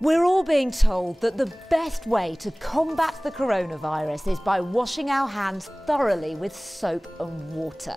We're all being told that the best way to combat the coronavirus is by washing our hands thoroughly with soap and water.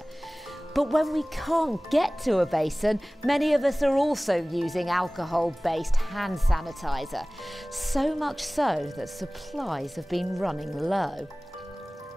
But when we can't get to a basin, many of us are also using alcohol based hand sanitizer. So much so that supplies have been running low.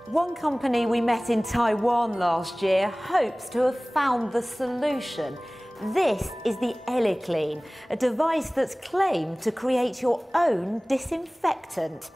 One company we met in Taiwan last year hopes to have found the solution. This is the EliClean, a device that's claimed to create your own disinfectant.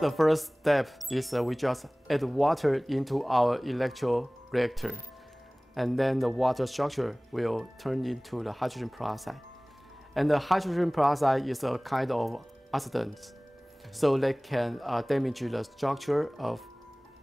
The first step is uh, we just add water into our electro reactor. And then the water structure will turn into the hydrogen peroxide. And the hydrogen peroxide is a kind of oxidant. So they can uh, damage the structure of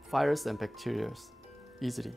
virus and bacteria easily.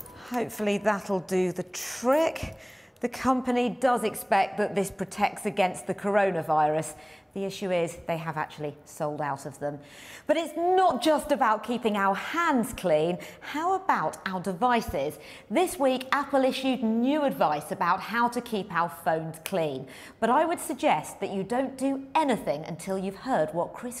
Hopefully that'll do the trick. The company does expect that this protects against the coronavirus. The issue is they have actually sold out of them. But it's not just about keeping our hands clean. How about our devices? This week, Apple issued new advice about how to keep our phones clean. But I would suggest that you don't do anything until you've heard what Chris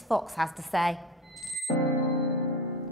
Fox has to say.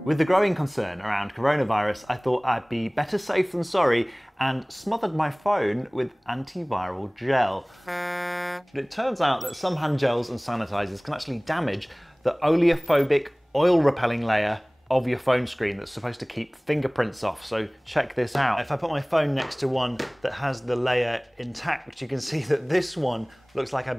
With the growing concern around coronavirus, I thought I'd be better safe than sorry and smothered my phone with antiviral gel. But it turns out that some hand gels and sanitizers can actually damage the oleophobic oil repelling layer of your phone screen that's supposed to keep fingerprints off. So check this out. If I put my phone next to one that has the layer intact, you can see that this one looks like I've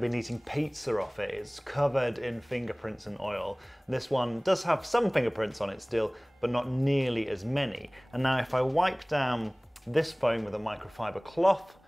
been eating pizza off it. It's covered in fingerprints and oil. This one does have some fingerprints on it still, but not nearly as many. And now if I wipe down this phone with a microfiber cloth,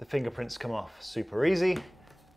the fingerprints come off super easy.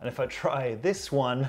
And if I try this one,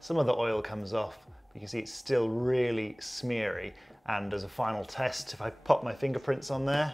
some of the oil comes off you can see it's still really smeary. And as a final test, if I pop my fingerprints on there,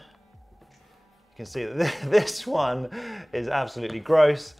you can see that this one is absolutely gross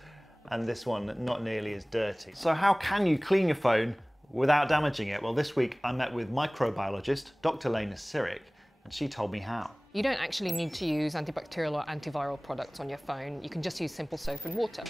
and this one not nearly as dirty. So how can you clean your phone without damaging it? Well, this week I met with microbiologist Dr. Lena Ciric and she told me how. You don't actually need to use antibacterial or antiviral products on your phone. You can just use simple soap and water.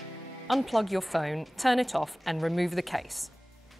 Unplug your phone, turn it off and remove the case.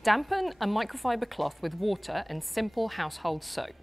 Dampen a microfiber cloth with water and simple household soap.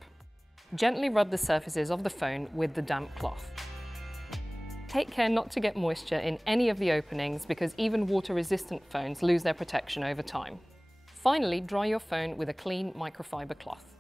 Gently rub the surfaces of the phone with the damp cloth. Take care not to get moisture in any of the openings because even water-resistant phones lose their protection over time. Finally, dry your phone with a clean microfiber cloth.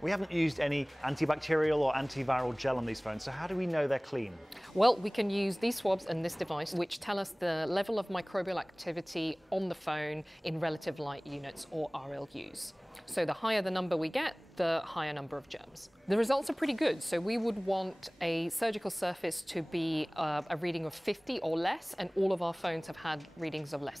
We haven't used any antibacterial or antiviral gel on these phones, so how do we know they're clean? Well, we can use these swabs and this device, which tell us the level of microbial activity on the phone in relative light units or RLUs. So the higher the number we get, the higher number of germs. The results are pretty good. So we would want a surgical surface to be uh, a reading of 50 or less, and all of our phones have had readings of less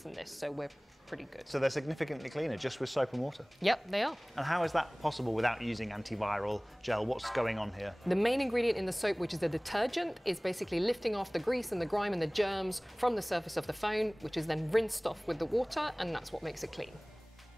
than this. So we're pretty good. So they're significantly cleaner just with soap and water? Yep, they are. And how is that possible without using antiviral gel? What's going on here? The main ingredient in the soap, which is the detergent, is basically lifting off the grease and the grime and the germs from the surface of the phone, which is then rinsed off with the water, and that's what makes it clean.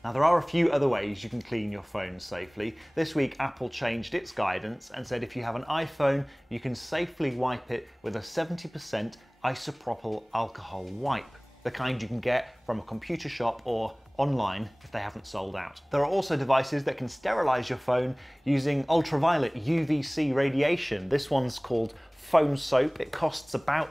Now there are a few other ways you can clean your phone safely. This week Apple changed its guidance and said if you have an iPhone you can safely wipe it with a 70% isopropyl alcohol wipe the kind you can get from a computer shop or online if they haven't sold out. There are also devices that can sterilize your phone using ultraviolet UVC radiation. This one's called PhoneSoap. It costs about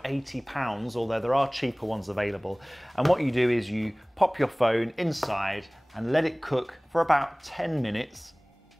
80 pounds, although there are cheaper ones available. And what you do is you pop your phone inside and let it cook for about 10 minutes.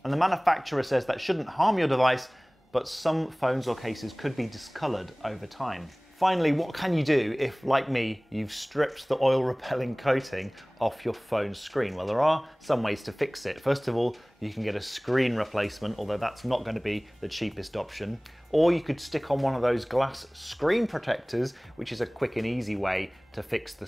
And the manufacturer says that shouldn't harm your device, but some phones or cases could be discolored over time. Finally, what can you do if, like me, you've stripped the oil repelling coating off your phone screen? Well, there are some ways to fix it. First of all, you can get a screen replacement, although that's not going to be the cheapest option. Or you could stick on one of those glass screen protectors, which is a quick and easy way to fix the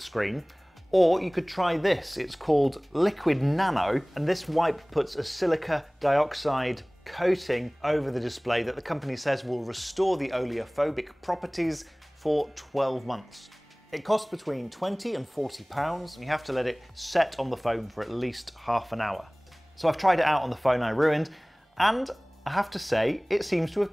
screen. Or you could try this, it's called Liquid Nano, and this wipe puts a silica dioxide coating over the display that the company says will restore the oleophobic properties for 12 months. It costs between 20 and 40 pounds and you have to let it set on the phone for at least half an hour. So I've tried it out on the phone I ruined and I have to say it seems to have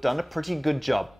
done a pretty good job.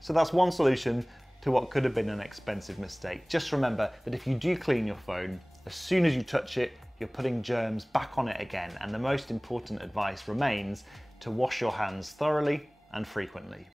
So that's one solution to what could have been an expensive mistake. Just remember that if you do clean your phone, as soon as you touch it, you're putting germs back on it again. And the most important advice remains to wash your hands thoroughly and frequently.